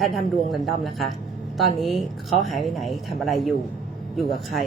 ทนทำดวงรันดอมนะคะ ตอนนี้เขาหายไปไหนทำอะไรอยู่ อยู่กับใคร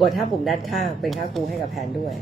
กดห้าปุ่มด้านข้างเป็นค่าครูให้กับแพนด้วย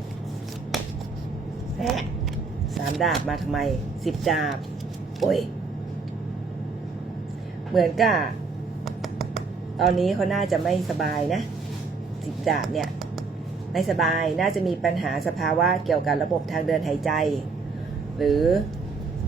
แหะสามดาบมาทำไมสิบดาบ โอ้ย เหมือนกับตอนนี้เขาน่าจะไม่สบายนะสิบดาบเนี่ย ไม่สบายน่าจะมีปัญหาสภาวะเกี่ยวกับระบบทางเดินหายใจ หรือ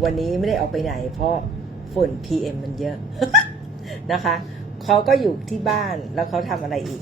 วันนี้ไม่ได้ออกไปไหนเพราะ ฝุ่น PM มันเยอะนะคะเขาก็อยู่ที่บ้านแล้วเขาทำอะไรอีก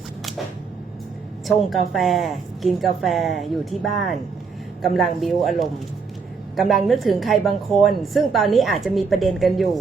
ชงกาแฟ กินกาแฟอยู่ที่บ้านกำลังบิวอารมณ์กำลังนึกถึงใครบางคน ซึ่งตอนนี้อาจจะมีประเด็นกันอยู่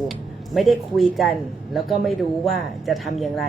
ไม่ได้คุยกัน แล้วก็ไม่รู้ว่าจะทำอย่างไร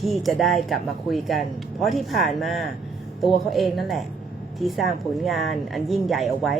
ที่จะได้กลับมาคุยกัน เพราะที่ผ่านมาตัวเขาเองนั่นแหละ ที่สร้างผลงานอันยิ่งใหญ่เอาไว้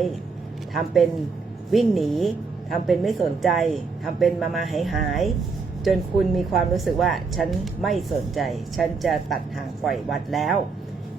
ทำเป็นวิ่งหนี ทำเป็นไม่สนใจทำเป็นมามาหายหายจนคุณมีความรู้สึกว่าฉันไม่สนใจ ฉันจะตัดห่างปล่อยวัดแล้ว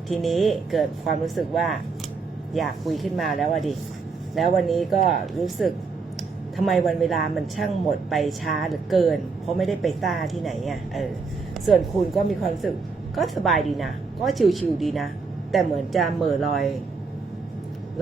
ทีนี้เกิดความรู้สึกว่าอยากคุยขึ้นมาแล้วอะดิแล้ววันนี้ก็รู้สึกทำไมวันเวลามันช่างหมดไปช้าหลือเกิน เพราะไม่ได้ไปซ่าที่ไหนอะเออส่วนคุณก็มีความรู้สึกก็สบายดีนะ ก็ชิวๆดีนะ แต่เหมือนจะเหม่อลอย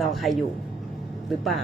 รอใครอยู่หรือเปล่า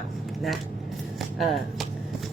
นะ ออ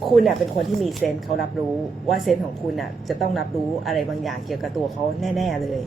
คุณเน่ยเป็นคนที่มีเซนส์เขารับรู้ว่าเซนส์ของคุณน่ะจะต้องรับรู้อะไรบางอย่างเกี่ยวกับตัวเขาแน่ ๆเลย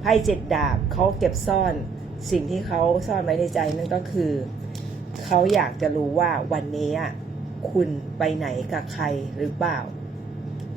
ไพ่เจ็ดดาบเขาเก็บซ่อนสิ่งที่เขาซ่อนไว้ในใจนั่นก็คือเขาอยากจะรู้ว่าวันนี้คุณไปไหนกับใครหรือเปล่า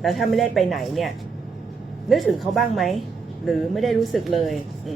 แล้วถ้าไม่ได้ไปไหนเนี่ยนึกถึงเขาบ้างไหมหรือไม่ได้รู้สึกเลย อื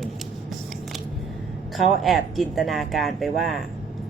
เขาแอบจินตนาการไปว่า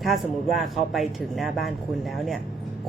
ถ้าสมมุติว่าเขาไปถึงหน้าบ้านคุณแล้วเนี่ย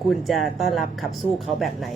คุณจะต้อนรับขับสู้เขาแบบไหน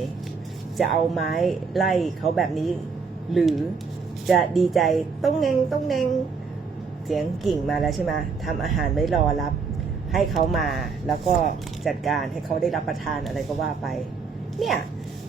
จะเอาไม้ไล่เขาแบบนี้ หรือจะดีใจต้องแงงต้องแงงเสียงกิ่งมาแล้วใช่ไหมทำอาหารไว้รอรับ ให้เขามาแล้วก็จัดการให้เขาได้รับประทานอะไรก็ว่าไป เนี่ย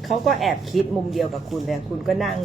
เขาก็แอบคิดมุมเดียวกับคุณเลยคุณก็นั่ง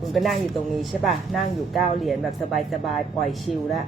คุณก็นั่งอยู่ตรงนี้ใช่ปะนั่งอยู่เก้าเหรียญแบบสบายๆปล่อยชิลแล้ว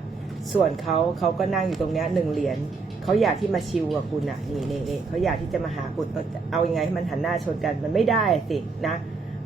ส่วนเขาเขาก็นั่งอยู่ตรงเนี้ยหนึ่งเหรียญ เขาอยากที่มาชิลกับคุณอะนี่นี่นี่เขาอยากที่จะมาหาคุณเอาอยังไงให้มันหันหน้าชนกันมันไม่ได้สินะ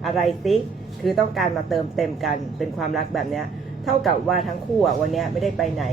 อะไรสิคือต้องการมาเติมเต็มกันเป็นความรักแบบเนี้ย เท่ากับว่าทั้งคู่อะวันเนี้ยไม่ได้ไปไหน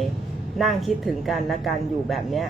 นั่งคิดถึงกันและกันอยู่แบบเนี้ย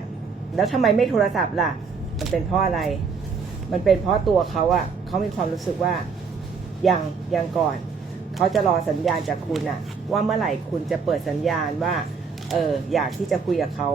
แล้วทำไมไม่โทรศัพท์ล่ะ มันเป็นเพราะอะไร มันเป็นเพราะตัวเขาอะเขามีความรู้สึกว่ายังยังก่อนเขาจะรอสัญญาณจากคุณอะ ว่าเมื่อไหร่คุณจะเปิดสัญญาณว่าเอออยากที่จะคุยกับเขา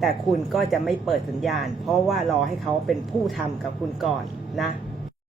แต่คุณก็จะไม่เปิดสัญญาณ เพราะว่ารอให้เขาเป็นผู้ทำกับคุณก่อนนะ